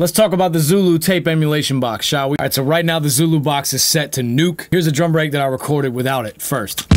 Let's talk about the Zulu tape emulation box, shall we? Alright, so right now the Zulu box is set to nuke. Here's a drum break that I recorded without it first.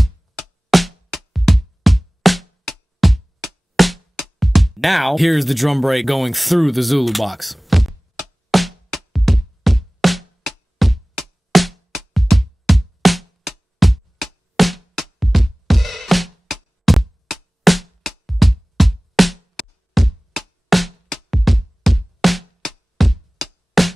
Now, here's the drum break going through the Zulu box.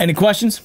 Any questions?